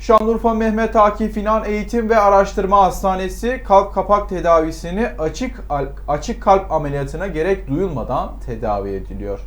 Şanlıurfa Mehmet Akif İnan Eğitim ve Araştırma Hastanesi kalp kapak tedavisini açık açık kalp ameliyatına gerek duyulmadan tedavi ediliyor.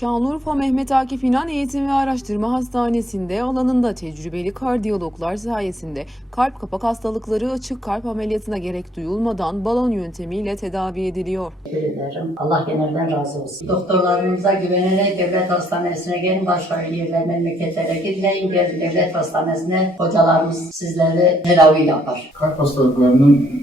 Şanlıurfa Mehmet Akif İnan Eğitim ve Araştırma Hastanesi'nde alanında tecrübeli kardiyologlar sayesinde kalp kapak hastalıkları açık kalp ameliyatına gerek duyulmadan balon yöntemiyle tedavi ediliyor. Teşekkür ederim. Allah genelden razı olsun. Doktorlarımıza güvenerek devlet hastanesine gelin. Başka yerler memleketlere gitmeyin. Devlet hastanesine hocalarımız sizlerle tedavi yapar. Kalp hastalıklarının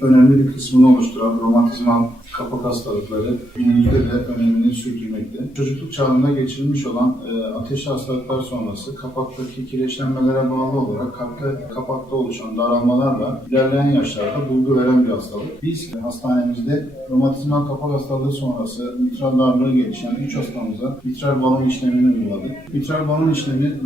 önemli bir kısmını oluşturan romatizmal kapak hastalıkları günümüzde de önemini sürdürmekte. Çocukluk çağında geçirilmiş olan e, ateşli hastalıklar sonrası kapaktaki kireçlenmelere bağlı olarak kalpte kapakta oluşan daralmalarla ilerleyen yaşlarda bulgu veren bir hastalık. Biz hastanemizde romatizmal kapak hastalığı sonrası mitral darlığı gelişen 3 hastamıza mitral balon işlemini uyguladık. Mitral balon işlemi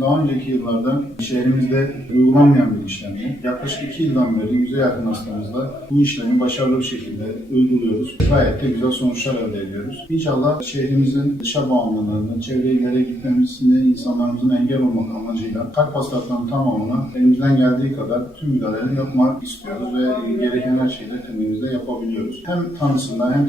daha önceki yıllarda şehrimizde uygulanmayan bir işlemdi. Yaklaşık 2 yıldan beri yüze yakın hastamızla bu işlemi başarılı bir şekilde uyguluyoruz. Gayet de güzel sonuçlar elde ediyoruz. İnşallah şehrimizin dışa bağımlılığını, çevre illere gitmemesini insanlarımızın engel olmak amacıyla kalp hastalıklarının tamamına elimizden geldiği kadar tüm müdahaleleri yapmak istiyoruz ve gereken her şeyi de kendimizde yapabiliyoruz. Hem tanısında hem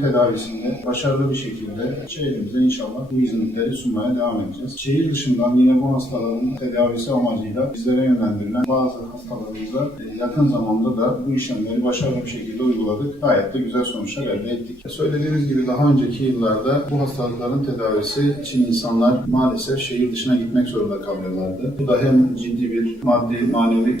tedavisinde başarılı bir şekilde şehrimize inşallah bu hizmetleri sunmaya devam edeceğiz. Şehir dışından yine bu hastaların tedavisi amacıyla bizlere yönlendirilen bazı hastalarımıza e, yakın zamanda da bu işlemleri başarılı bir şekilde uyguladık. Gayet de güzel sonuçlar elde ettik. Söylediğimiz gibi daha önceki yıllarda bu hastalıkların tedavisi için insanlar maalesef şehir dışına gitmek zorunda kalıyorlardı. Bu da hem ciddi bir maddi manevi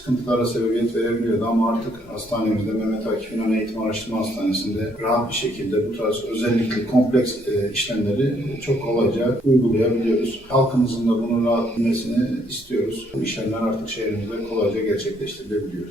sıkıntılara sebebiyet verebiliyordu ama artık hastanemizde Mehmet Akif İnan Eğitim Araştırma Hastanesi'nde rahat bir şekilde bu tarz özellikle kompleks e, işlemleri e, çok kolayca uygulayabiliyoruz. Halkımızın da bunu rahat bilmesini istiyoruz. Bu işlemler artık şehrimizde kolayca gerçekleştirilebiliyor.